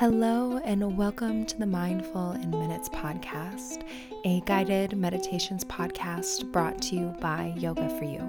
Hello, and welcome to the Mindful in Minutes podcast, a guided meditations podcast brought to you by Yoga for You.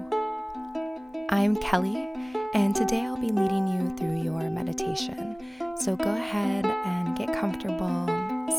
I'm Kelly, and today I'll be leading you through your meditation. So go ahead and get comfortable,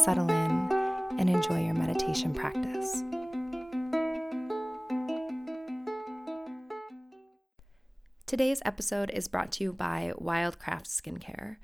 settle in, and enjoy your meditation practice. Today's episode is brought to you by Wildcraft Skincare.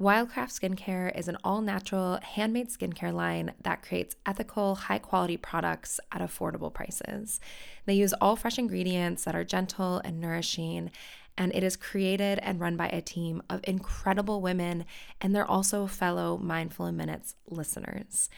Wildcraft Skincare is an all natural, handmade skincare line that creates ethical, high quality products at affordable prices. They use all fresh ingredients that are gentle and nourishing, and it is created and run by a team of incredible women, and they're also fellow Mindful in Minutes listeners.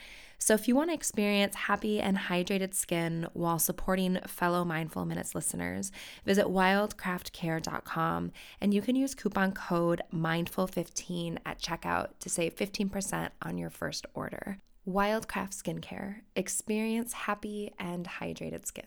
So, if you want to experience happy and hydrated skin while supporting fellow Mindful Minutes listeners, visit wildcraftcare.com and you can use coupon code MINDFUL15 at checkout to save 15% on your first order. Wildcraft Skincare. Experience happy and hydrated skin.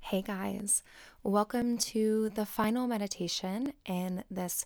Hey guys, welcome to the final meditation in this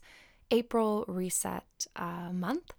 April reset uh, month.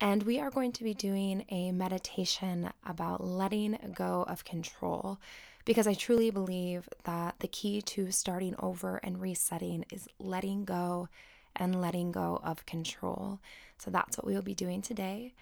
And we are going to be doing a meditation about letting go of control because I truly believe that the key to starting over and resetting is letting go and letting go of control. So that's what we will be doing today.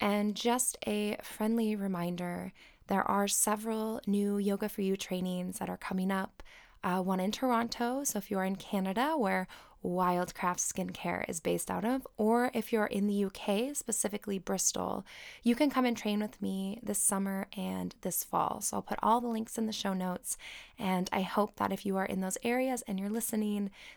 And just a friendly reminder there are several new Yoga for You trainings that are coming up. Uh, one in Toronto. So if you are in Canada, where Wildcraft Skincare is based out of, or if you're in the UK, specifically Bristol, you can come and train with me this summer and this fall. So I'll put all the links in the show notes. And I hope that if you are in those areas and you're listening,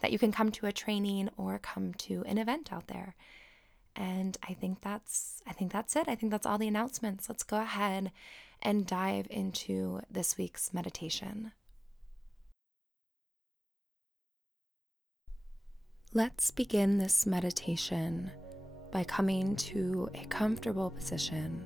that you can come to a training or come to an event out there. And I think that's I think that's it. I think that's all the announcements. Let's go ahead and dive into this week's meditation. Let's begin this meditation by coming to a comfortable position,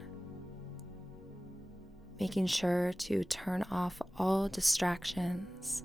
making sure to turn off all distractions,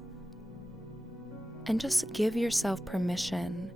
and just give yourself permission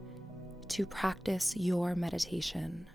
to practice your meditation.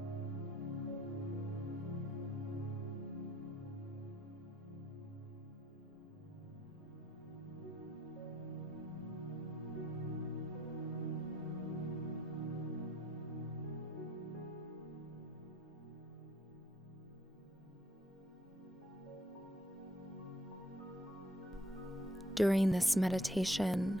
During this meditation,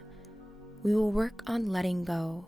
we will work on letting go.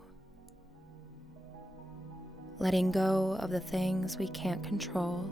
Letting go of the things we can't control.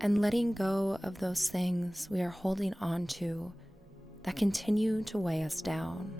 And letting go of those things we are holding on to that continue to weigh us down.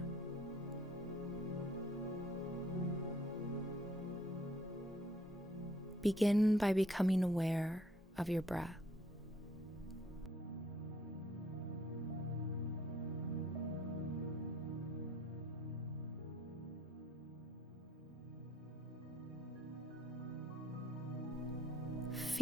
Begin by becoming aware of your breath.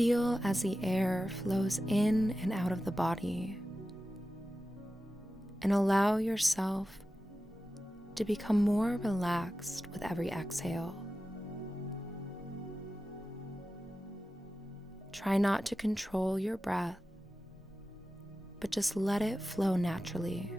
Feel as the air flows in and out of the body, and allow yourself to become more relaxed with every exhale. Try not to control your breath, but just let it flow naturally.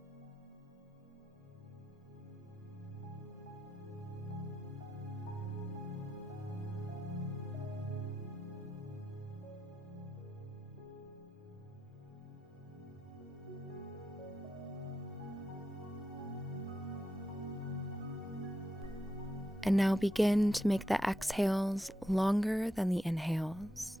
And now begin to make the exhales longer than the inhales.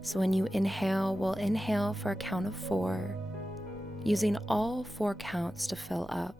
So when you inhale, we'll inhale for a count of four, using all four counts to fill up.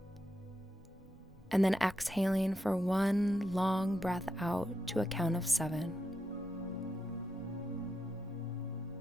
And then exhaling for one long breath out to a count of seven.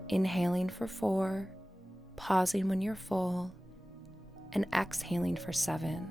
inhaling for four, pausing when you're full, and exhaling for seven.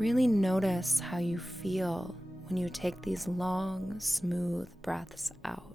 Really notice how you feel when you take these long, smooth breaths out.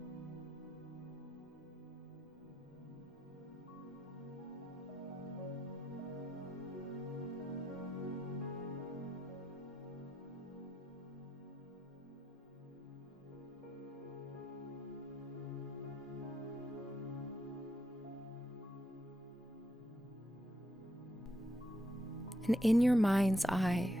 And in your mind's eye,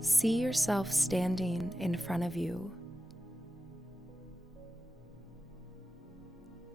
see yourself standing in front of you.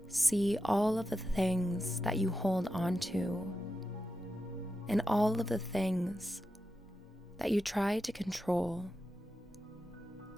See all of the things that you hold on to and all of the things that you try to control,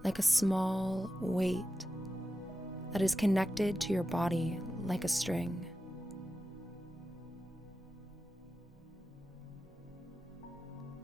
like a small weight that is connected to your body like a string.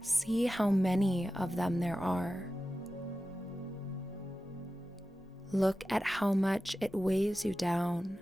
See how many of them there are. Look at how much it weighs you down,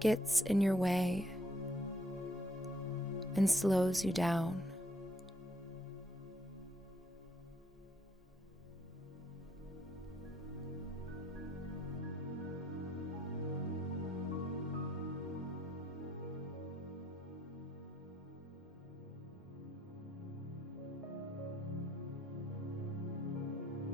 gets in your way, and slows you down.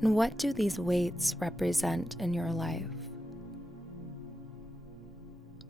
And what do these weights represent in your life?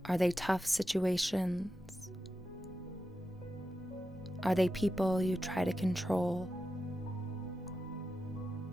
Are they tough situations? Are they people you try to control?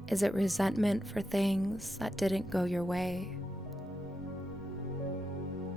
Is it resentment for things that didn't go your way?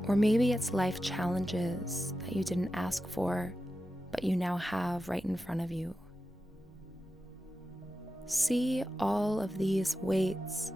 Or maybe it's life challenges that you didn't ask for, but you now have right in front of you. See all of these weights,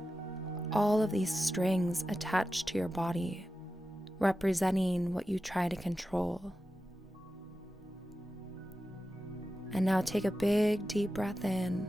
all of these strings attached to your body, representing what you try to control. And now take a big deep breath in.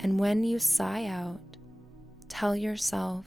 And when you sigh out, tell yourself,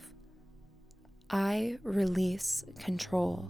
I release control.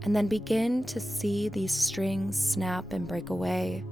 And then begin to see these strings snap and break away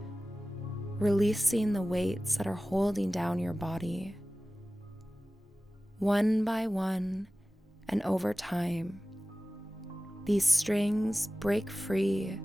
releasing the weights that are holding down your body. One by one and over time, these strings break free,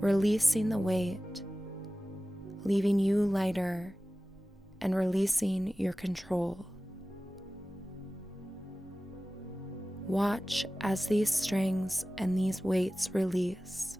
releasing the weight, leaving you lighter and releasing your control. Watch as these strings and these weights release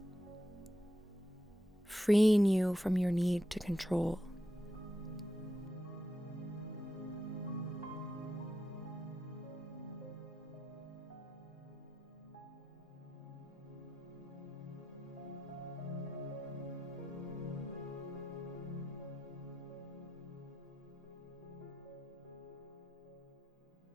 freeing you from your need to control.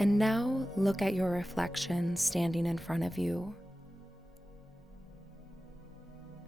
And now look at your reflection standing in front of you.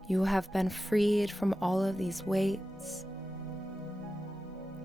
You have been freed from all of these weights,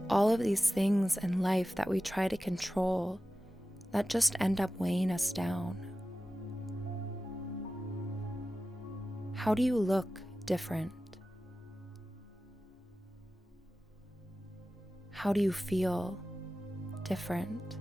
all of these things in life that we try to control that just end up weighing us down. How do you look different? How do you feel different?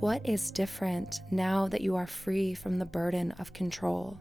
What is different now that you are free from the burden of control?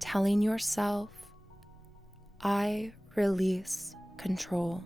Telling yourself, I release control.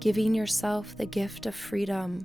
Giving yourself the gift of freedom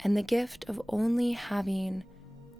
and the gift of only having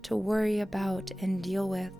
to worry about and deal with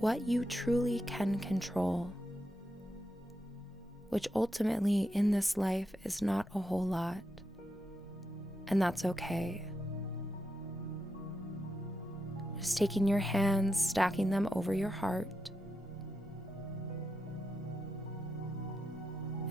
what you truly can control, which ultimately in this life is not a whole lot, and that's okay. Just taking your hands, stacking them over your heart,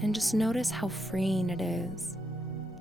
and just notice how freeing it is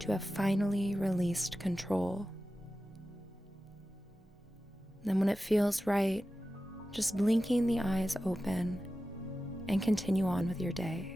to have finally released control. Then, when it feels right, just blinking the eyes open and continue on with your day.